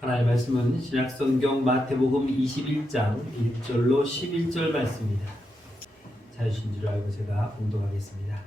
하나님의 말씀은 신약성경 마태복음 21장 1절로 11절 말씀입니다. 자유신 줄 알고 제가 공독하겠습니다.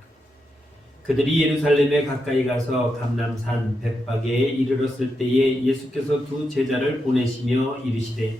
그들이 예루살렘에 가까이 가서 감남산 벳박에 이르렀을 때에 예수께서 두 제자를 보내시며 이르시되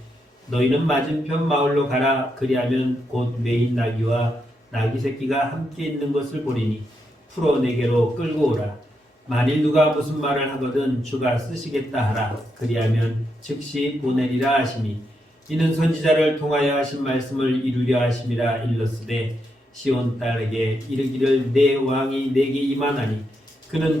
너희는 맞은편 마을로 가라 그리하면 곧 메인 나귀와 나귀 새끼가 함께 있는 것을 보리니 풀어 내게로 끌고 오라 만일 누가 무슨 말을 하거든 주가 쓰시겠다 하라. 그리하면 즉시 보내리라 하시니 이는 선지자를 통하여 하신 말씀을 이루려 하심이라 일렀으되 시온 딸에게 이르기를 내 왕이 내게 임하나니 그는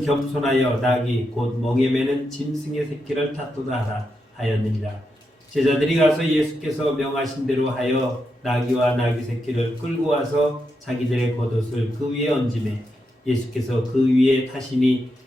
겸손하여 낙이 곧 멍에 매는 짐승의 새끼를 탓도다 하라 하였느니라. 제자들이 가서 예수께서 명하신 대로 하여 나귀와 나귀 새끼를 끌고 와서 자기들의 겉옷을 그 위에 얹음에 예수께서 그 위에 타시니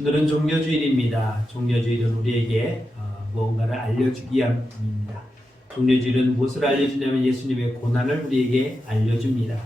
오늘은 종려주일입니다. 종려주일은 우리에게 어, 무언가를 알려주기 위함입니다. 종려주일은 무엇을 알려주냐면 예수님의 고난을 우리에게 알려줍니다.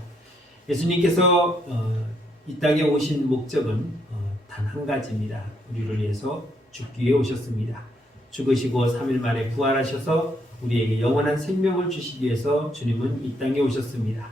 예수님께서 어, 이 땅에 오신 목적은 어, 단한 가지입니다. 우리를 위해서 죽기 위해 오셨습니다. 죽으시고 3일 만에 부활하셔서 우리에게 영원한 생명을 주시기 위해서 주님은 이 땅에 오셨습니다.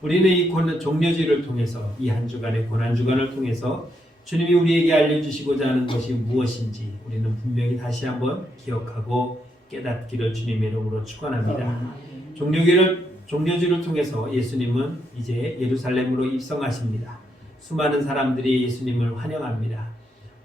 우리는 이 종려주일을 통해서 이 한 주간의 고난 주간을 통해서 주님이 우리에게 알려주시고자 하는 것이 무엇인지 우리는 분명히 다시 한번 기억하고 깨닫기를 주님의 이름으로 축원합니다. 종려주일을 종려주를 통해서 예수님은 이제 예루살렘으로 입성하십니다. 수많은 사람들이 예수님을 환영합니다.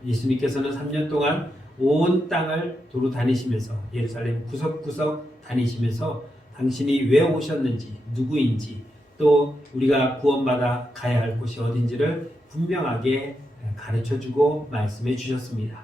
예수님께서는 3년 동안 온 땅을 도로 다니시면서 예루살렘 구석구석 다니시면서 당신이 왜 오셨는지 누구인지 또 우리가 구원받아 가야 할 곳이 어딘지를 분명하게 가르쳐 주고 말씀해 주셨습니다.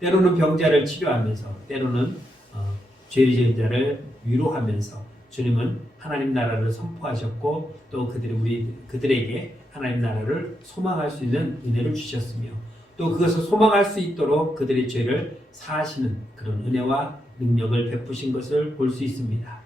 때로는 병자를 치료하면서 때로는 어, 죄 지은 자를 위로하면서 주님은 하나님 나라를 선포하셨고 또 그들이 우리 그들에게 하나님 나라를 소망할 수 있는 은혜를 주셨으며 또 그것을 소망할 수 있도록 그들의 죄를 사하시는 그런 은혜와 능력을 베푸신 것을 볼 수 있습니다.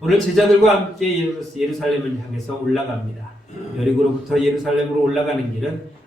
오늘 제자들과 함께 예루- 예루살렘을 향해서 올라갑니다. 여리고로부터 예루살렘으로 올라가는 길은 어,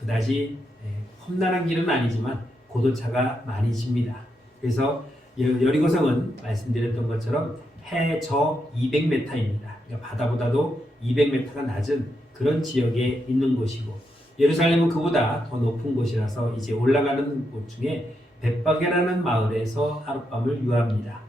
그다지 예, 험난한 길은 아니지만 고도차가 많이 집니다. 그래서 여- 여리고성은 말씀드렸던 것처럼 해저 200m입니다. 그러니까 바다보다도 200m가 낮은 그런 지역에 있는 곳이고 예루살렘은 그보다 더 높은 곳이라서 이제 올라가는 곳 중에 벳바게라는 마을에서 하룻밤을 유합니다.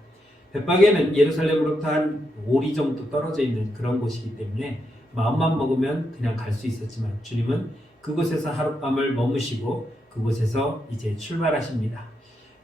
벳바게는 예루살렘으로부터 한 5리 정도 떨어져 있는 그런 곳이기 때문에 마음만 먹으면 그냥 갈 수 있었지만 주님은 그곳에서 하룻밤을 머무시고 그곳에서 이제 출발하십니다.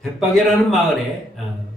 벳바게라는 마을에 어,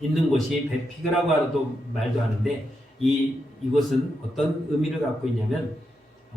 있는 곳이 베피그라고 하도 말도 하는데 이 이곳은 어떤 의미를 갖고 있냐면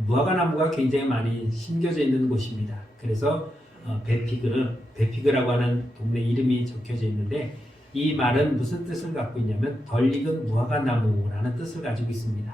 무화과 나무가 굉장히 많이 심겨져 있는 곳입니다. 그래서 어, 베피그는 베피그라고 하는 동네 이름이 적혀져 있는데 이 말은 무슨 뜻을 갖고 있냐면 덜 익은 무화과 나무라는 뜻을 가지고 있습니다.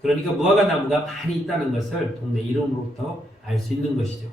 그러니까 무화과 나무가 많이 있다는 것을 동네 이름으로부터 알 수 있는 것이죠.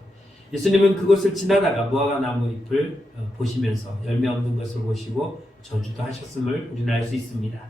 예수님은 그곳을 지나다가 무화과 나무 잎을 어, 보시면서 열매 없는 것을 보시고 저주도 하셨음을 우리는 알 수 있습니다.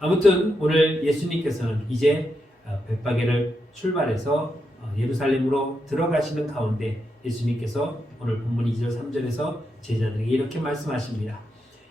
아무튼 오늘 예수님께서는 이제 어, 벳바게를 출발해서 어, 예루살렘으로 들어가시는 가운데 예수님께서 오늘 본문 2절 3절에서 제자들에게 이렇게 말씀하십니다.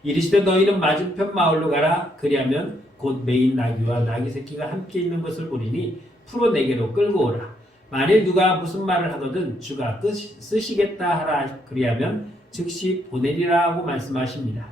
이르시되 너희는 맞은편 마을로 가라 그리하면 곧 메인 나귀와 나귀 새끼가 함께 있는 것을 보리니 풀어 내게로 끌고 오라. 만일 누가 무슨 말을 하거든 주가 쓰시겠다 하라 그리하면 즉시 보내리라 하고 말씀하십니다.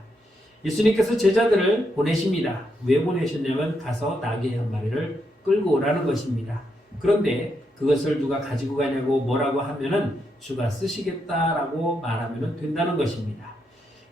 예수님께서 제자들을 보내십니다. 왜 보내셨냐면 가서 나귀 한 마리를 끌고 오라는 것입니다. 그런데 그것을 누가 가지고 가냐고 뭐라고 하면은 주가 쓰시겠다라고 말하면 된다는 것입니다.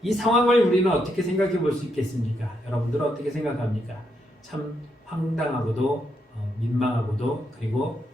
이 상황을 우리는 어떻게 생각해 볼 수 있겠습니까? 여러분들은 어떻게 생각합니까? 참 황당하고도 어, 민망하고도 그리고 어,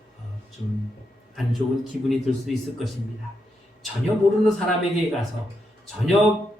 좀 안 좋은 기분이 들 수도 있을 것입니다. 전혀 모르는 사람에게 가서 전혀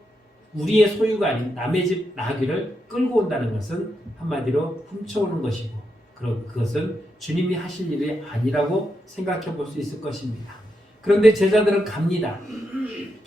우리의 소유가 아닌 남의 집 나귀를 끌고 온다는 것은 한마디로 훔쳐오는 것이고 그것은 주님이 하실 일이 아니라고 생각해 볼 수 있을 것입니다. 그런데 제자들은 갑니다.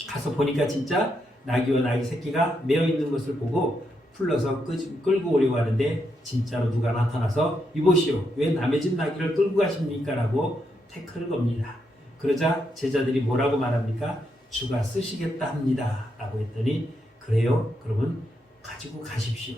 가서 보니까 진짜 나귀와 나귀 새끼가 매어 있는 것을 보고 풀러서 끄- 끌고 오려고 하는데 진짜로 누가 나타나서 이보시오 왜 남의 집 나귀를 끌고 가십니까? 라고 태클을 겁니다. 그러자 제자들이 뭐라고 말합니까? 주가 쓰시겠다 합니다. 라고 했더니 그래요? 그러면 가지고 가십시오.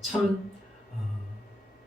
참 어,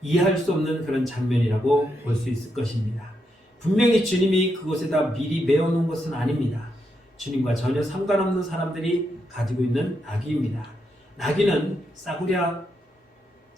이해할 수 없는 그런 장면이라고 볼 수 있을 것입니다. 분명히 주님이 그곳에다 미리 메어놓은 것은 아닙니다. 주님과 전혀 상관없는 사람들이 가지고 있는 나귀입니다. 나귀는 싸구려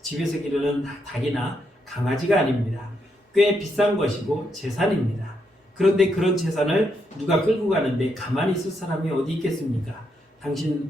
집에서 기르는 닭이나 강아지가 아닙니다. 꽤 비싼 것이고 재산입니다. 그런데 그런 재산을 누가 끌고 가는데 가만히 있을 사람이 어디 있겠습니까? 당신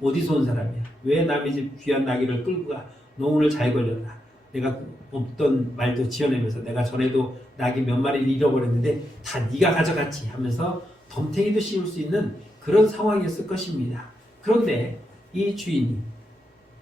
어디서 온 사람이야? 왜 남의 집 귀한 나귀를 끌고 가? 너 오늘 잘 걸렸다. 내가 없던 말도 지어내면서 내가 전에도 나귀 몇 마리를 잃어버렸는데 다 네가 가져갔지 하면서 덤탱이도 씌울 수 있는 그런 상황이었을 것입니다. 그런데 이 주인이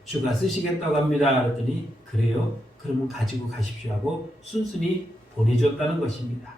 주가 쓰시겠다고 합니다. 그랬더니 그래요? 그러면 가지고 가십시오 하고 순순히 보내줬다는 것입니다.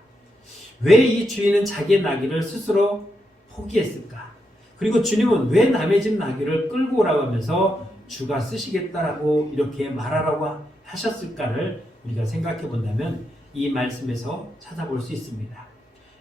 왜 이 주인은 자기의 나귀를 스스로 포기했을까? 그리고 주님은 왜 남의 집 나귀를 끌고 오라고 하면서 주가 쓰시겠다라고 이렇게 말하라고 하셨을까를 우리가 생각해 본다면 이 말씀에서 찾아볼 수 있습니다.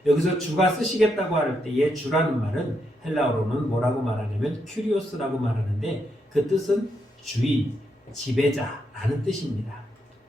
여기서 주가 쓰시겠다고 할 때의 주라는 말은 헬라어로는 뭐라고 말하냐면 큐리오스라고 말하는데 그 뜻은 주인, 지배자라는 뜻입니다.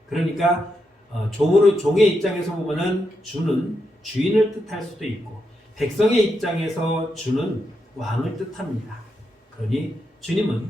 그러니까 어, 종으로 종의 입장에서 보면은 주는 주인을 뜻할 수도 있고 백성의 입장에서 주는 왕을 뜻합니다. 그러니 주님은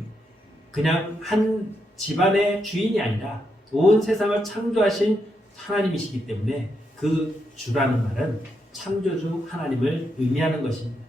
그냥 한 집안의 주인이 아니라 온 세상을 창조하신 하나님이시기 때문에 그 주라는 말은 창조주 하나님을 의미하는 것입니다.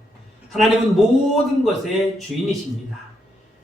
하나님은 모든 것의 주인이십니다.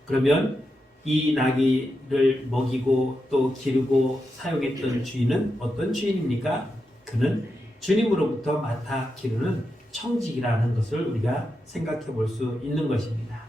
그러면 이 나귀를 먹이고 또 기르고 사용했던 주인은 어떤 주인입니까? 그는 주님으로부터 맡아 기르는 청지기라는 것을 우리가 생각해 볼 수 있는 것입니다.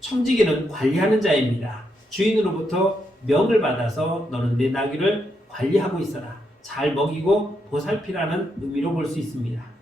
청지기는 관리하는 자입니다. 주인으로부터 명을 받아서 너는 내 나귀를 관리하고 있어라. 잘 먹이고 보살피라는 의미로 볼 수 있습니다.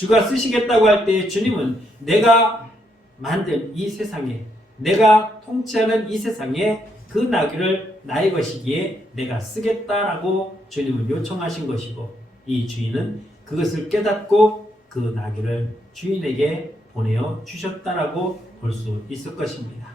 주가 쓰시겠다고 할 때 주님은 내가 만든 이 세상에 내가 통치하는 이 세상에 그 나귀를 나의 것이기에 내가 쓰겠다라고 주님은 요청하신 것이고 이 주인은 그것을 깨닫고 그 나귀를 주인에게 보내어 주셨다라고 볼 수 있을 것입니다.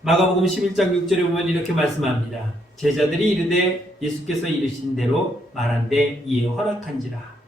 마가복음 11장 6절에 보면 이렇게 말씀합니다. 제자들이 이르되 예수께서 이르신 대로 말한데 이에 허락한지라.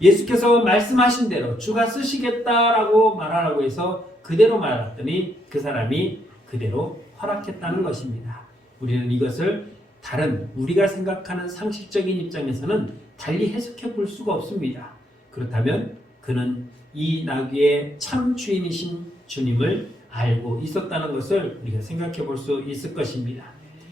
예수께서 말씀하신 대로 주가 쓰시겠다라고 말하라고 해서 그대로 말했더니 그 사람이 그대로 허락했다는 것입니다. 우리는 이것을 다른 우리가 생각하는 상식적인 입장에서는 달리 해석해 볼 수가 없습니다. 그렇다면 그는 이 나귀의 참 주인이신 주님을 알고 있었다는 것을 우리가 생각해 볼 수 있을 것입니다.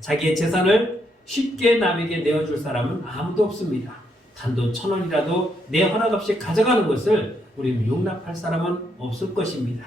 자기의 재산을 쉽게 남에게 내어줄 사람은 아무도 없습니다. 단돈 천 원이라도 내 허락 없이 가져가는 것을 우리는 용납할 사람은 없을 것입니다.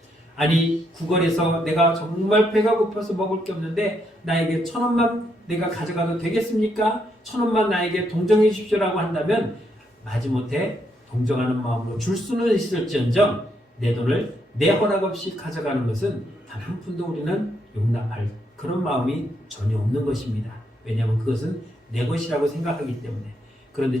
아니 구걸에서 내가 정말 배가 고파서 먹을 게 없는데 나에게 천 원만 내가 가져가도 되겠습니까? 천 원만 나에게 동정해 주십시오라고 한다면 마지못해 동정하는 마음으로 줄 수는 있을지언정 내 돈을 내 허락 없이 가져가는 것은 단 한 푼도 우리는 용납할 그런 마음이 전혀 없는 것입니다. 왜냐하면 그것은 내 것이라고 생각하기 때문에. 그런데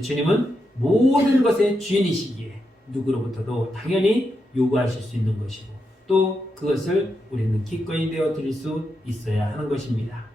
주님은 모든 것의 주인이시기에 누구로부터도 당연히 요구하실 수 있는 것이고 또 그것을 우리는 기꺼이 내어 드릴 수 있어야 하는 것입니다.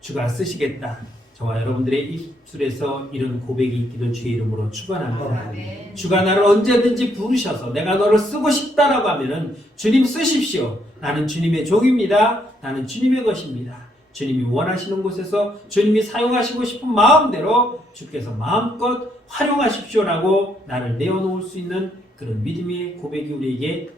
주가 쓰시겠다. 저와 여러분들의 입술에서 이런 고백이 있기를 주의 이름으로 축원합니다. 아멘. 주가 나를 언제든지 부르셔서 내가 너를 쓰고 싶다라고 하면은 주님 쓰십시오. 나는 주님의 종입니다. 나는 주님의 것입니다. 주님이 원하시는 곳에서 주님이 사용하시고 싶은 마음대로 주께서 마음껏 활용하십시오라고 나를 내어놓을 수 있는 그런 믿음의 고백이 우리에게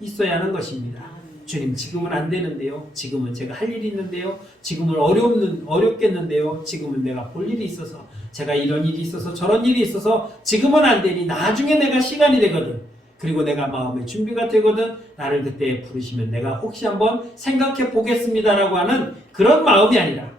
있어야 하는 것입니다. 주님 지금은 안 되는데요. 지금은 제가 할 일이 있는데요. 지금은 어렵는 어렵겠는데요. 지금은 내가 볼 일이 있어서 제가 이런 일이 있어서 저런 일이 있어서 지금은 안 되니 나중에 내가 시간이 되거든. 그리고 내가 마음의 준비가 되거든 나를 그때 부르시면 내가 혹시 한번 생각해 보겠습니다라고 하는 그런 마음이 아니라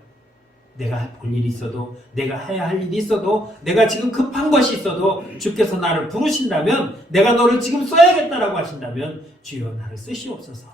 내가 볼 일이 있어도 내가 해야 할 일이 있어도 내가 지금 급한 것이 있어도 주께서 나를 부르신다면 내가 너를 지금 써야겠다라고 하신다면 주여 나를 쓰시옵소서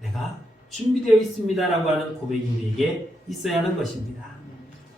내가 준비되어 있습니다라고 하는 고백이 우리에게 있어야 하는 것입니다.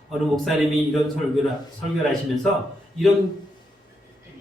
어느 목사님이 이런 설교를, 설교를 하시면서 이런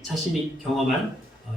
자신이 경험한 어,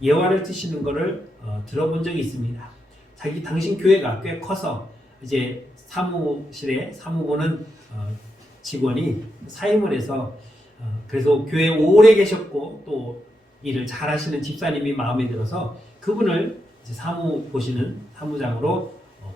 예화를 드시는 것을 어, 들어본 적이 있습니다. 자기 당신 교회가 꽤 커서 이제 사무실에 사무보는 어, 직원이 사임을 해서 어, 그래서 교회 오래 계셨고 또 일을 잘하시는 집사님이 마음에 들어서 그분을 사무 보시는 사무장으로 어,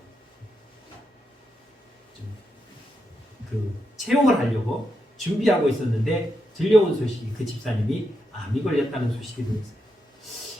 좀그 채용을 하려고 준비하고 있었는데 들려온 소식이 그 집사님이 암이 걸렸다는 소식이 들었어요.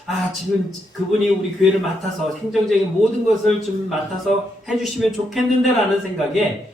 아 지금 그분이 우리 교회를 맡아서 행정적인 모든 것을 좀 맡아서 해주시면 좋겠는데라는 생각에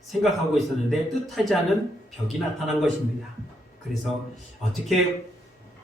생각하고 있었는데 뜻하지 않은 벽이 나타난 것입니다. 그래서 어떻게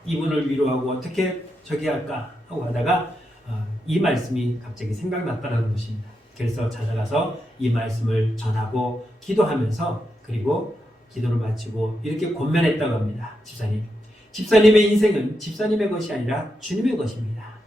이분을 위로하고 어떻게 저기 할까 하고 하다가 어, 이 말씀이 갑자기 생각났다는 것입니다. 그래서 찾아가서 이 말씀을 전하고 기도하면서 그리고 기도를 마치고 이렇게 권면했다고 합니다. 집사님. 집사님의 인생은 집사님의 것이 아니라 주님의 것입니다.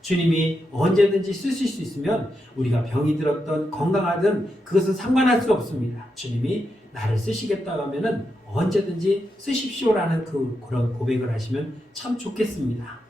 주님이 언제든지 쓰실 수 있으면 우리가 병이 들었던 건강하든 그것은 상관할 수 없습니다. 주님이 나를 쓰시겠다고 하면은 언제든지 쓰십시오라는 그 그런 고백을 하시면 참 좋겠습니다.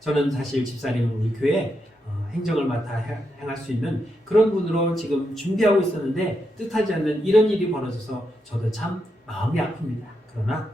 저는 사실 집사님은 우리 교회 어, 행정을 맡아 해- 행할 수 있는 그런 분으로 지금 준비하고 있었는데 뜻하지 않는 이런 일이 벌어져서 저도 참 마음이 아픕니다. 그러나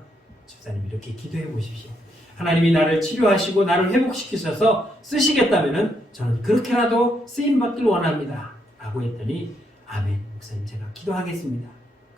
집사님 이렇게 기도해 보십시오. 하나님이 나를 치료하시고 나를 회복시키셔서 쓰시겠다면은 저는 그렇게라도 쓰임 받길 원합니다. 라고 했더니 아멘 목사님 제가 기도하겠습니다.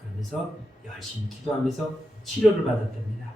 그러면서 열심히 기도하면서 치료를 받았답니다.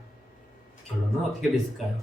결론은 어떻게 됐을까요?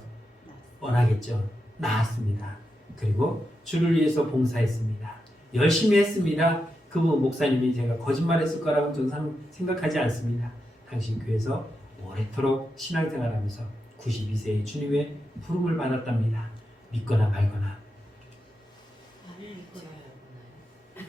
뻔하겠죠. 나았습니다. 그리고 주를 위해서 봉사했습니다. 열심히 했습니다. 그분 목사님이 제가 거짓말했을 거라고 저는 상- 생각하지 않습니다. 당신 교회에서 오래도록 신앙생활하면서 92세의 주님의 부름을 받았답니다. 믿거나 말거나.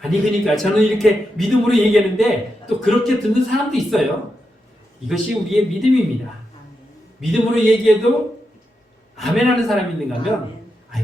아니 그러니까 저는 이렇게 믿음으로 얘기하는데 또 그렇게 듣는 사람도 있어요. 이것이 우리의 믿음입니다. 믿음으로 얘기해도 아멘하는 사람이 있는가 하면 아이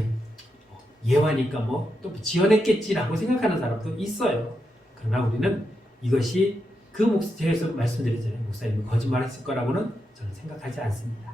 뭐 예화니까 뭐 또 지어냈겠지라고 생각하는 사람도 있어요. 그러나 우리는 이것이 그 목사에서 말씀드렸잖아요. 목사님이 거짓말했을 거라고는 저는 생각하지 않습니다.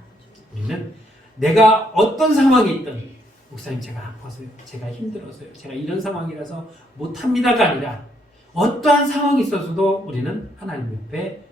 우리는 내가 어떤 상황에 있든 목사님 제가 아파서요, 제가 힘들어서요, 제가 이런 상황이라서 못합니다가 아니라 어떠한 상황이 있어서도 우리는 하나님 옆에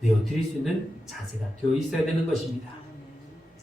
내어드릴 수 있는 자세가 되어 있어야 되는 것입니다.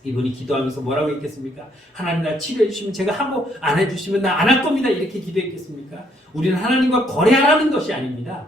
이분이 기도하면서 뭐라고 했겠습니까? 하나님 나 치료해 주시면 제가 하고 안 해주시면 나 안 할 겁니다. 이렇게 기도했겠습니까? 우리는 하나님과 거래하라는 것이 아닙니다.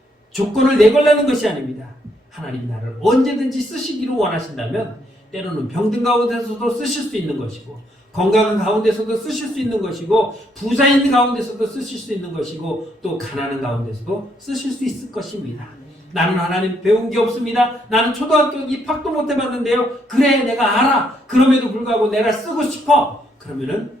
조건을 내걸라는 것이 아닙니다. 하나님이 나를 언제든지 쓰시기로 원하신다면 때로는 병든 가운데서도 쓰실 수 있는 것이고 건강한 가운데서도 쓰실 수 있는 것이고 부자인 가운데서도 쓰실 수 있는 것이고 또 가난한 가운데서도 쓰실 수 있을 것입니다. 나는 하나님 배운 게 없습니다. 나는 초등학교 입학도 못 해봤는데요. 그래 내가 알아. 그럼에도 불구하고 내가 쓰고 싶어. 그러면은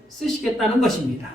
쓰시겠다는 것입니다.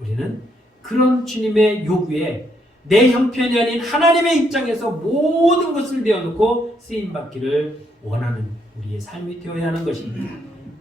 우리는 그런 주님의 요구에 내 형편이 아닌 하나님의 입장에서 모든 것을 내어놓고 쓰임 받기를 원하는 우리의 삶이 되어야 하는 것입니다.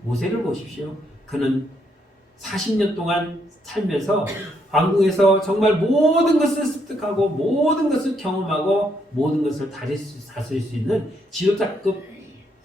모세를 보십시오. 그는 40년 동안 살면서 왕궁에서 정말 모든 것을 습득하고 모든 것을 경험하고 모든 것을 수, 다스릴 수 있는 지도자급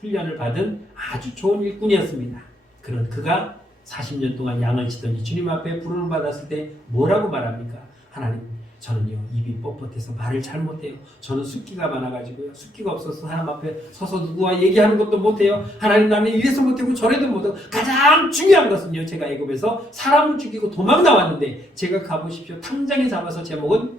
훈련을 받은 아주 좋은 일꾼이었습니다. 그런 그가 40년 동안 양을 치더니 주님 앞에 부름을 받았을 때 뭐라고 말합니까? 하나님, 저는요 입이 뻣뻣해서 말을 잘 못해요. 저는 숫기가 많아가지고요 숫기가 없어서 사람 앞에 서서 누구와 얘기하는 것도 못해요. 하나님 나는 이래서 못하고 저래도 못하고 가장 중요한 것은요 제가 애굽에서 사람을 죽이고 도망 나왔는데 제가 가보십시오 탕장에 잡아서 제 목은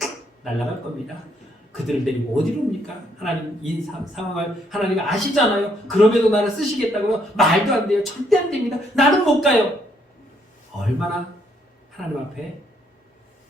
날아갈 겁니다. 그들을 데리고 어디로 옵니까? 하나님 이 사- 상황을 하나님 아시잖아요. 그럼에도 나를 쓰시겠다고요? 말도 안 돼요. 절대 안 됩니다. 나는 못 가요. 얼마나 하나님 앞에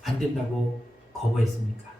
안 된다고 거부했습니까?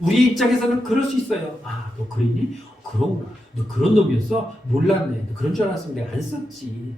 우리 입장에서는 그럴 수 있어요. 아, 너 그랬니? 그런구나. 너 그런 놈이었어? 몰랐네. 너 그런 줄 알았으면 내가 안 썼지.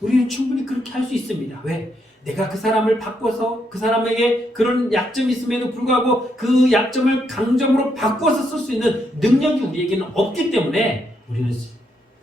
우리는 충분히 그렇게 할 수 있습니다. 왜? 내가 그 사람을 바꿔서 그 사람에게 그런 약점이 있음에도 불구하고 그 약점을 강점으로 바꿔서 쓸 수 있는 능력이 우리에게는 없기 때문에 우리는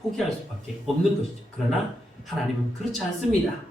포기할 수밖에 없는 것이죠. 그러나 하나님은 그렇지 않습니다.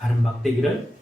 마른 막대기를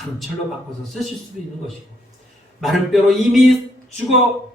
강철로 바꿔서 쓰실 수도 있는 것이고 마른 뼈로 이미 죽어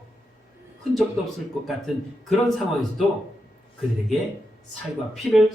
흔적도 없을 것 같은 그런 상황에서도 그들에게 살과 피를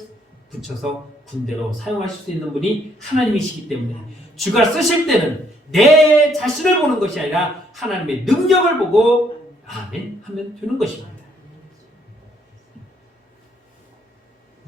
붙여서 군대로 사용하실 수 있는 분이 하나님이시기 때문에 주가 쓰실 때는 내 자신을 보는 것이 아니라 하나님의 능력을 보고 아멘 하면 되는 것입니다.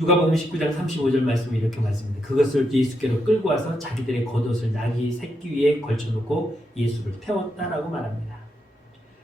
누가복음 19장 35절 말씀이 이렇게 말씀합니다. 그것을 예수께로 끌고 와서 자기들의 겉옷을 나귀 새끼 위에 걸쳐놓고 예수를 태웠다라고 말합니다.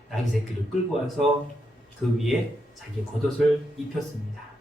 나귀 새끼를 끌고 와서 그 위에 자기 겉옷을 입혔습니다.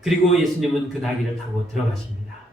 그리고 예수님은 그 나귀를 타고 들어가십니다.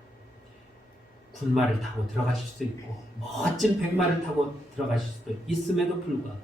군마를 타고 들어가실 수도 있고 멋진 백마를 타고 들어가실 수도 있음에도 불구하고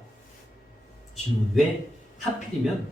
주님은 왜 하필이면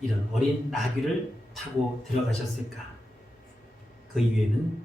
이런 어린 나귀를 타고 들어가셨을까? 그 이유에는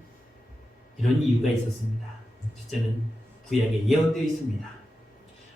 이런 이유가 있었습니다. 첫째는 구약에 예언되어 있습니다.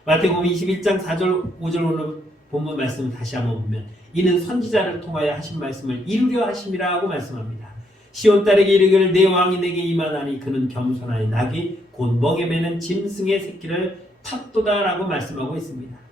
마태복음 21장 4절 5절 오늘 본문 말씀을 다시 한번 보면 이는 선지자를 통하여 하신 말씀을 이루려 하심이라고 말씀합니다. 시온 딸에게 이르기를 내 왕이 내게 임하나니 그는 겸손하니 낙이 곧 먹에 매는 짐승의 새끼를 탔도다라고 말씀하고 있습니다.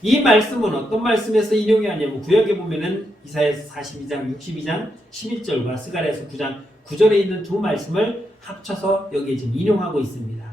이 말씀은 어떤 말씀에서 인용이 아니냐면 구약에 보면은 이사야서 42장 62장 11절과 스가랴서 9장 9절에 있는 두 말씀을 합쳐서 여기에 지금 인용하고 있습니다.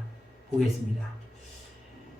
보겠습니다.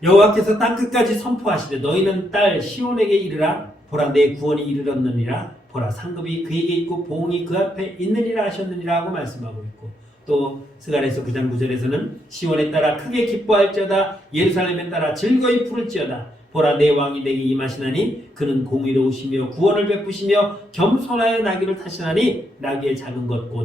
여호와께서 땅 끝까지 선포하시되 너희는 딸 시온에게 이르라 보라 내 구원이 이르렀느니라 보라 상급이 그에게 있고 보응이 그 앞에 있느니라 하셨느니라 하고 말씀하고 있고 또 스가랴서 9장 9절에서는 시온에 따라 크게 기뻐할지어다 예루살렘에 따라 즐거이 부를지어다 보라 내 왕이 내게 임하시나니 그는 공의로우시며 구원을 베푸시며 겸손하여 나귀를 타시나니 나귀의 작은 것고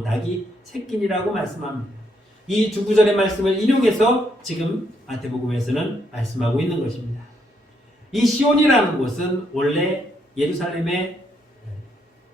나귀 새끼니라고 말씀합니다. 이 두 구절의 말씀을 인용해서 지금 마태복음에서는 말씀하고 있는 것입니다. 이 시온이라는 곳은 원래 예루살렘에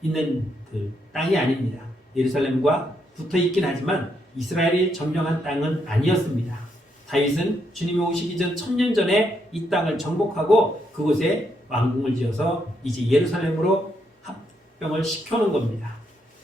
있는 그 땅이 아닙니다. 예루살렘과 붙어 있긴 하지만 이스라엘이 점령한 땅은 아니었습니다. 다윗은 주님이 오시기 전 천년 전에 이 땅을 정복하고 그곳에 왕궁을 지어서 이제 예루살렘으로 합병을 시켜놓은 겁니다.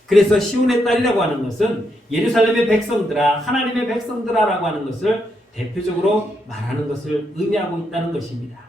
그래서 시온의 딸이라고 하는 것은 예루살렘의 백성들아 하나님의 백성들아라고 하는 것을 대표적으로 말하는 것을 의미하고 있다는 것입니다.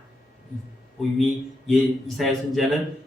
이미 예, 이사야 선지자는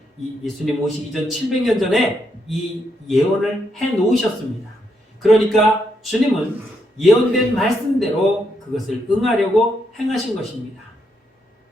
예수님 오시기 전 700년 전에 이 예언을 해 놓으셨습니다. 그러니까 주님은 예언된 말씀대로 그것을 응하려고 행하신 것입니다.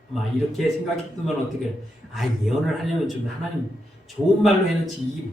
아마 이렇게 생각했으면 어떻게 아 예언을 하려면 좀 하나님 좋은 말로 해놓지 이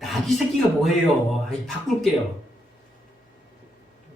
나귀 새끼가 뭐예요? 아이 바꿀게요.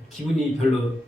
기분이 별로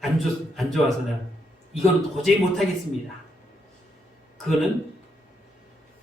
안, 좋, 안 좋아서 나 이거는 도저히 못하겠습니다. 그거는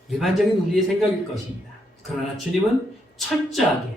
일반적인 우리의 생각일 것입니다. 그러나 주님은 철저하게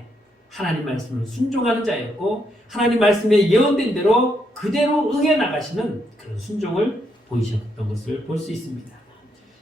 하나님 말씀을 순종하는 자였고 하나님 말씀에 예언된 대로 그대로 응해 나가시는 그런 순종을 보이셨던 것을 볼 수 있습니다.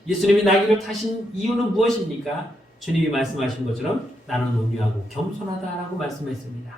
예수님이 나귀를 타신 이유는 무엇입니까? 주님이 말씀하신 것처럼 나는 온유하고 겸손하다라고 말씀했습니다.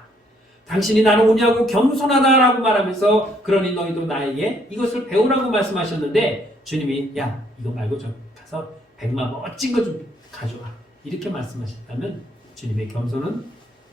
당신이 나는 온유하고 겸손하다라고 말하면서 그러니 너희도 나에게 이것을 배우라고 말씀하셨는데 주님이 야 이거 말고 저 가서 백마 멋진 거 좀 가져와 이렇게 말씀하셨다면 주님의 겸손은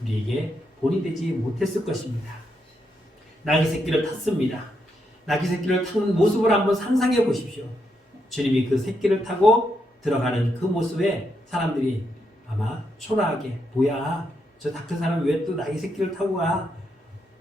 우리에게 본이 되지 못했을 것입니다. 나귀 새끼를 탔습니다. 나귀 새끼를 타는 모습을 한번 상상해 보십시오. 주님이 그 새끼를 타고 들어가는 그 모습에 사람들이 아마 초라하게 뭐야 저다큰 사람 왜또 나귀 새끼를 타고 가?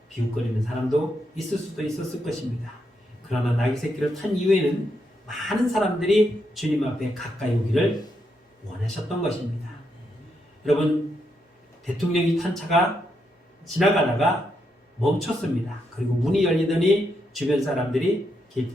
비웃거리는 사람도 있을 수도 있었을 것입니다. 그러나 나귀 새끼를 탄 이후에는 많은 사람들이 주님 앞에 가까이 오기를 원하셨던 것입니다. 여러분 대통령이 탄 차가 지나가다가 멈췄습니다. 그리고 문이 열리더니 주변 사람들이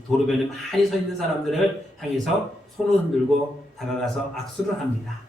도로변에 많이 서 있는 사람들을 향해서 손을 흔들고 다가가서 악수를 합니다.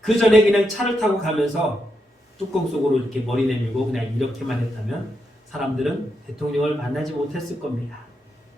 그 전에 그냥 차를 타고 가면서 뚜껑 속으로 이렇게 머리 내밀고 그냥 이렇게만 했다면 사람들은 대통령을 만나지 못했을 겁니다.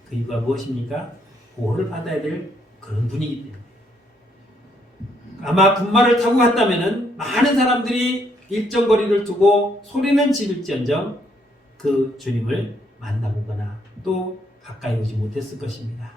그 이유가 무엇입니까? 보호를 받아야 될 그런 분이기 때문에. 아마 군마를 타고 갔다면은 많은 사람들이 일정 거리를 두고 소리는 지를지언정 그 주님을 만나보거나 또 가까이 오지 못했을 것입니다.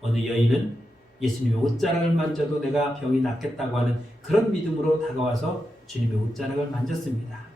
어느 여인은 예수님의 옷자락을 만져도 내가 병이 낫겠다고 하는 그런 믿음으로 다가와서 주님의 옷자락을 만졌습니다.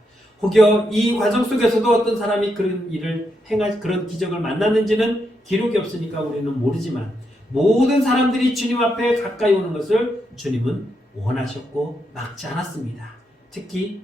혹여 이 과정 속에서도 어떤 사람이 그런 일을 행하 그런 기적을 만났는지는 기록이 없으니까 우리는 모르지만 모든 사람들이 주님 앞에 가까이 오는 것을 주님은 원하셨고 막지 않았습니다. 특히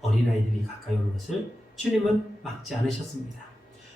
어린아이들이 가까이 오는 것을 주님은 막지 않으셨습니다.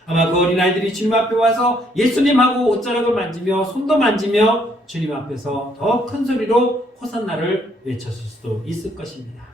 아마 그 어린아이들이 주님 앞에 와서 예수님하고 옷자락을 만지며 손도 만지며 주님 앞에서 더 큰 소리로 호산나를 외쳤을 수도 있을 것입니다.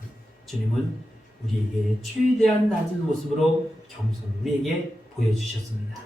주님은 우리에게 최대한 낮은 모습으로 겸손을 우리에게 보여주셨습니다.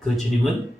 그 주님은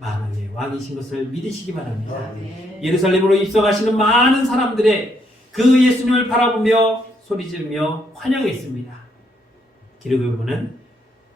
만왕의 왕이신 것을 믿으시기 바랍니다. 예루살렘으로 입성하시는 많은 사람들의 그 예수님을 바라보며 소리 지르며 환영했습니다. 기록에 보면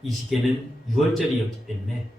이 시기에는 6월절이었기 때문에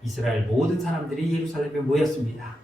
이스라엘 모든 사람들이 예루살렘에 모였습니다.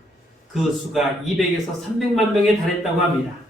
그 수가 200에서 300만 명에 달했다고 합니다.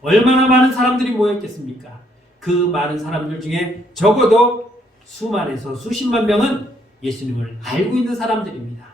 얼마나 많은 사람들이 모였겠습니까? 그 많은 사람들 중에 적어도 수만에서 수십만 명은 예수님을 알고 있는 사람들입니다.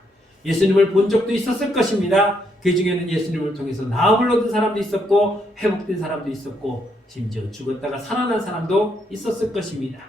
예수님을 본 적도 있었을 것입니다. 그 중에는 예수님을 통해서 나음을 얻은 사람도 있었고 회복된 사람도 있었고 심지어 죽었다가 살아난 사람도 있었을 것입니다.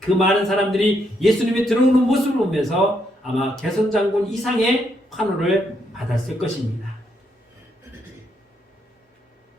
그 많은 사람들이 예수님이 들어오는 모습을 보면서 아마 개선 장군 이상의 환호를 받았을 것입니다.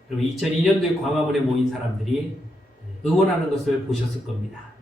그리고 2002년도에 광화문에 모인 사람들이 응원하는 것을 보셨을 겁니다.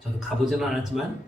저도 가보지는 않았지만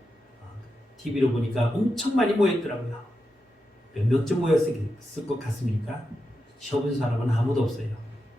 TV로 보니까 엄청 많이 모였더라고요. 몇 명쯤 모였을 것 같습니까? 쉬어본 사람은 아무도 없어요.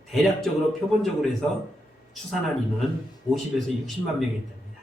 대략적으로 표본적으로 해서 추산한 인원은 50에서 60만 명이 있답니다.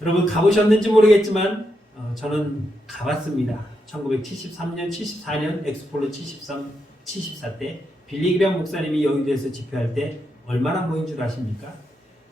여러분 가보셨는지 모르겠지만 어, 저는 가봤습니다. 1973년, 74년 엑스폴로 73, 74 때 빌리그램 목사님이 여의도에서 집회할 때 얼마나 모인 줄 아십니까?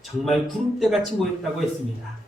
정말 구름대 같이 모였다고 했습니다.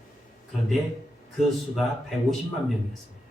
그런데 그 수가 150만 명이었습니다.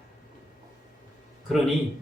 그러니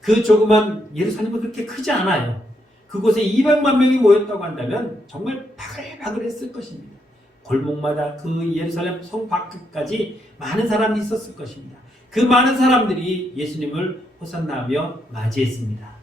그 조그만 예루살렘은 그렇게 크지 않아요. 그곳에 200만 명이 모였다고 한다면 정말 바글바글했을 것입니다. 골목마다 그 예루살렘 성 밖까지 많은 사람이 있었을 것입니다. 그 많은 사람들이 예수님을 호산나며 맞이했습니다.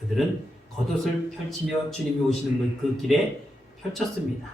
그들은 겉옷을 펼치며 주님이 오시는 그 길에 펼쳤습니다.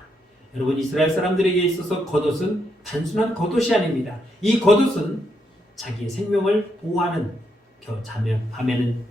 여러분 이스라엘 사람들에게 있어서 겉옷은 단순한 겉옷이 아닙니다. 이 겉옷은 자기의 생명을 보호하는 겨 자면 밤에는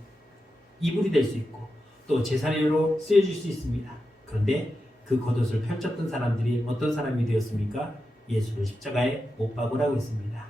이불이 될 수 있고 또 제사례로 쓰여질 수 있습니다. 그런데 그 겉옷을 펼쳤던 사람들이 어떤 사람이 되었습니까? 예수를 십자가에 못 박으라고 했습니다.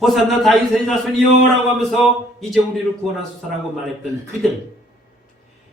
호산나 다윗의 자손이여라고 하면서 이제 우리를 구원하소서라고 말했던 그들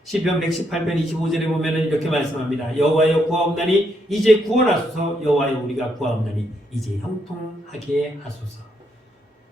시편 118편 25절에 보면은 이렇게 말씀합니다. 여호와여 구하옵나니 이제 구원하소서 여호와여 우리가 구하옵나니 이제 형통하게 하소서.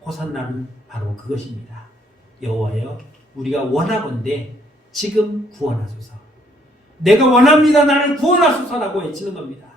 호산나는 바로 그것입니다. 여호와여 우리가 원하건대 지금 구원하소서. 내가 원합니다. 나를 구원하소서라고 외치는 겁니다.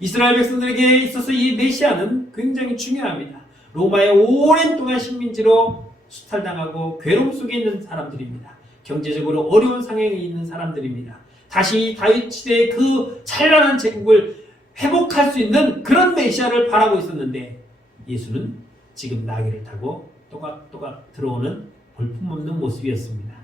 이스라엘 백성들에게 있어서 이 메시아는 굉장히 중요합니다. 로마의 오랜 동안 식민지로 수탈당하고 괴로움 속에 있는 사람들입니다. 경제적으로 어려운 상황에 있는 사람들입니다. 다시 다윗 시대의 그 찬란한 제국을 회복할 수 있는 그런 메시아를 바라고 있었는데 예수는 지금 나귀를 타고 또각또각 들어오는 볼품없는 모습이었습니다.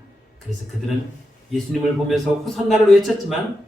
그래서 그들은 예수님을 보면서 호선나를 외쳤지만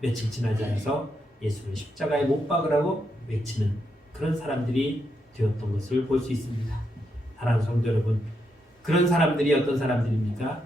며칠 지나지 않아서 예수를 십자가에 못 박으라고 외치는 그런 사람들이 되었던 것을 볼 수 있습니다. 사랑하는 성도 여러분, 그런 사람들이 어떤 사람들입니까?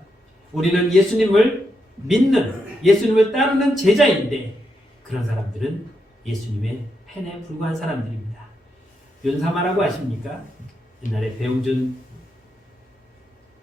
우리는 예수님을 믿는, 예수님을 따르는 제자인데 그런 사람들은 예수님의 팬에 불과한 사람들입니다. 윤사마라고 아십니까? 옛날에 배용준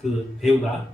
그 배우가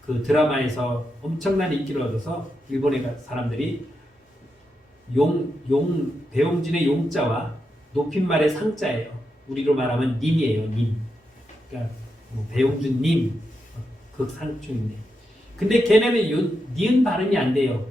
그 드라마에서 엄청난 인기를 얻어서 일본의 사람들이 용, 용, 배용준의 용자와 높임말의 상자예요. 우리로 말하면 님이에요, 님. 그러니까 뭐 배용준 님, 극상충인데. 근데 걔네는 요, 니은 발음이 안 돼요.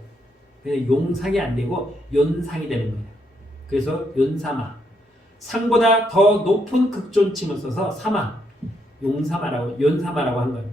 그냥 용상이 안 되고 연상이 되는 거예요. 그래서 연사마. 상보다 더 높은 극존칭을 써서 사마, 용사마라고, 연사마라고 한 거예요.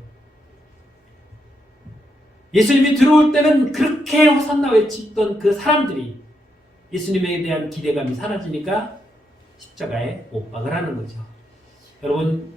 예수님이 들어올 때는 그렇게 호산나 외치던 그 사람들이 예수님에 대한 기대감이 사라지니까 십자가에 못 박을 하는 거죠. 여러분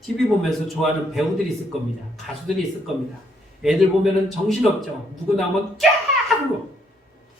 TV 보면서 좋아하는 배우들이 있을 겁니다. 가수들이 있을 겁니다. 애들 보면은 정신없죠. 누구 나오면 꺄! 하고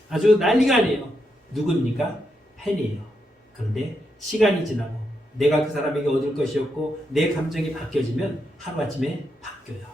아주 난리가 아니에요. 누굽니까? 팬이에요. 그런데 시간이 지나고 내가 그 사람에게 얻을 것이었고 내 감정이 바뀌어지면 하루아침에 바뀌어요.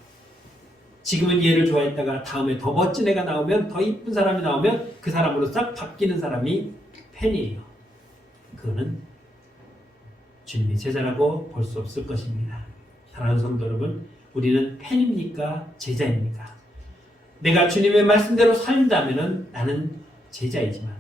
지금은 얘를 좋아했다가 다음에 더 멋진 애가 나오면 더 이쁜 사람이 나오면 그 사람으로 싹 바뀌는 사람이 팬이에요. 그거는 주님의 제자라고 볼 수 없을 것입니다. 사랑하는 성도 여러분, 우리는 팬입니까? 제자입니까? 내가 주님의 말씀대로 살다면은 나는 제자이지만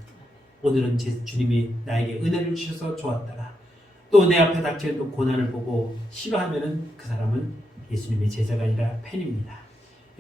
오늘은 제, 주님이 나에게 은혜를 주셔서 좋았다가 또 내 앞에 닥쳐있는 고난을 보고 싫어하면은 그 사람은 예수님의 제자가 아니라 팬입니다.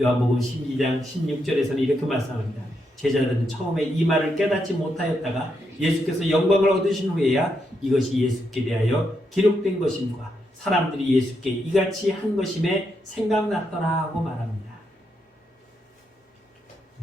요한복음 12장 16절에서는 이렇게 말씀합니다. 제자들은 처음에 이 말을 깨닫지 못하였다가 예수께서 영광을 얻으신 후에야 이것이 예수께 대하여 기록된 것임과 사람들이 예수께 이같이 한 것임에 생각났더라 하고 말합니다.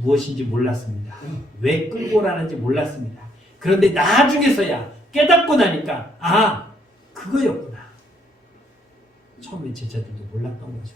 무엇인지 몰랐습니다. 왜 끌고 라는지 몰랐습니다. 그런데 나중에서야 깨닫고 나니까 아 그거였구나. 처음에 제자들도 몰랐던 거죠.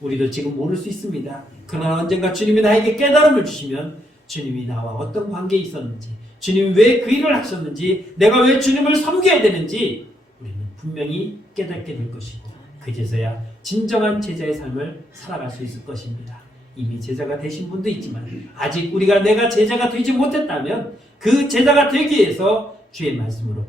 우리도 지금 모를 수 있습니다. 그러나 언젠가 주님이 나에게 깨달음을 주시면 주님이 나와 어떤 관계에 있었는지, 주님이 왜 그 일을 하셨는지, 내가 왜 주님을 섬겨야 되는지 우리는 분명히 깨닫게 될 것이고 그제서야 진정한 제자의 삶을 살아갈 수 있을 것입니다. 이미 제자가 되신 분도 있지만 아직 우리가 내가 제자가 되지 못했다면 그 제자가 되기 위해서 주의 말씀으로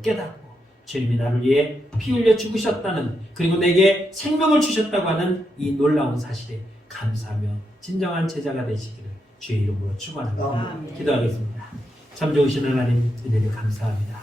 깨닫고 주님이 나를 위해 피 흘려 죽으셨다는 그리고 내게 생명을 주셨다고 하는 이 놀라운 사실에 감사하며 진정한 제자가 되시기를 주의 이름으로 축원합니다. 아멘. 기도하겠습니다. 참 좋으신 하나님 은혜를 감사합니다.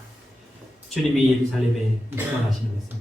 주님이 예루살렘에 입성하시는 것은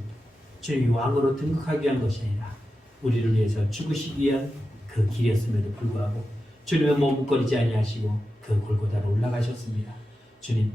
주님이 왕으로 등극하기 위한 것이 아니라 우리를 위해서 죽으시기 위한 그 길이었음에도 불구하고 주님은 머뭇거리지 아니하시고 그 골고다로 올라가셨습니다. 주님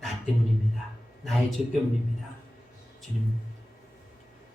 나 때문입니다. 나의 죄 때문입니다. 주님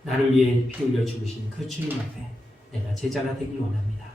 나를 위해 피 흘려 죽으신 그 주님 앞에 내가 제자가 되길 원합니다.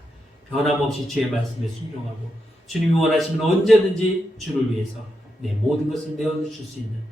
변함없이 주의 말씀에 순종하고 주님이 원하시면 언제든지 주를 위해서 내 모든 것을 내어줄 수 있는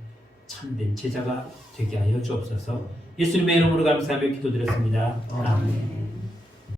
참된 제자가 되게 하여 주옵소서. 예수님의 이름으로 감사하며 기도드렸습니다. 아멘.